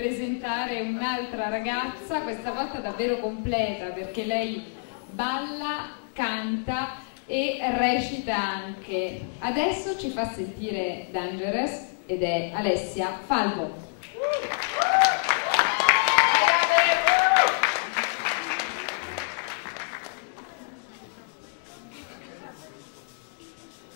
presentare un'altra ragazza, questa volta davvero completa perché lei balla, canta e recita anche. Adesso ci fa sentire Dangerous ed è Alessia Falvo.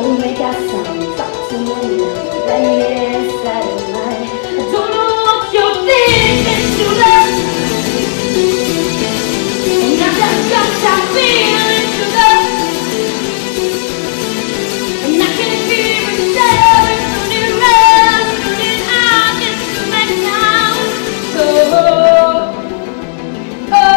都没赶上。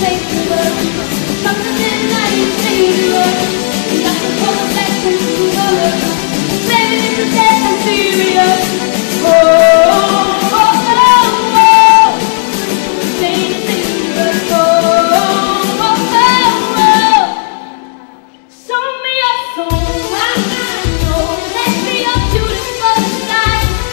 Take the world from the midnight.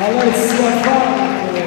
Alessia Fante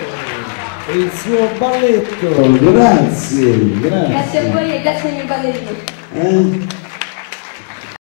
e il suo balletto. Oh, grazie, grazie. Grazie a voi e grazie ai miei ballerini. Eh?